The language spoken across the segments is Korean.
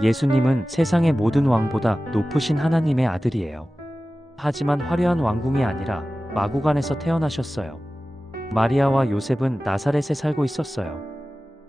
예수님은 세상의 모든 왕보다 높으신 하나님의 아들이에요. 하지만 화려한 왕궁이 아니라 마구간에서 태어나셨어요. 마리아와 요셉은 나사렛에 살고 있었어요.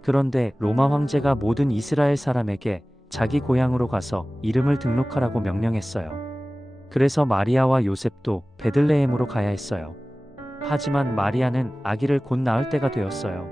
그런데 로마 황제가 모든 이스라엘 사람에게 자기 고향으로 가서 이름을 등록하라고 명령했어요. 그래서 마리아와 요셉도 베들레헴으로 가야 했어요. 하지만 마리아는 아기를 곧 낳을 때가 되었어요.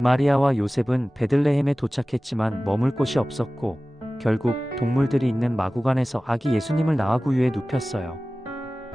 마리아와 요셉은 베들레헴에 도착했지만 머물 곳이 없었고 결국 동물들이 있는 마구간에서 아기 예수님을 낳아구 위에 눕혔어요.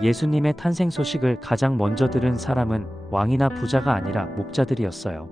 예수님의 탄생 소식을 가장 먼저 들은 사람은 왕이나 부자가 아니라 목자들이었어요.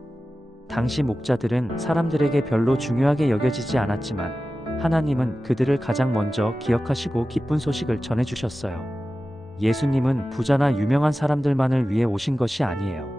당시 목자들은 사람들에게 별로 중요하게 여겨지지 않았지만 하나님은 그들을 가장 먼저 기억하시고 기쁜 소식을 전해주셨어요. 예수님은 부자나 유명한 사람들만을 위해 오신 것이 아니에요.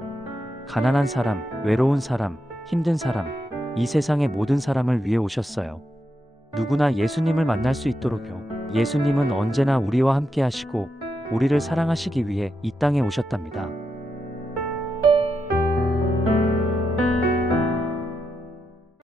가난한 사람, 외로운 사람, 힘든 사람, 이 세상의 모든 사람을 위해 오셨어요. 누구나 예수님을 만날 수 있도록요. 예수님은 언제나 우리와 함께 하시고 우리를 사랑하시기 위해 이 땅에 오셨답니다.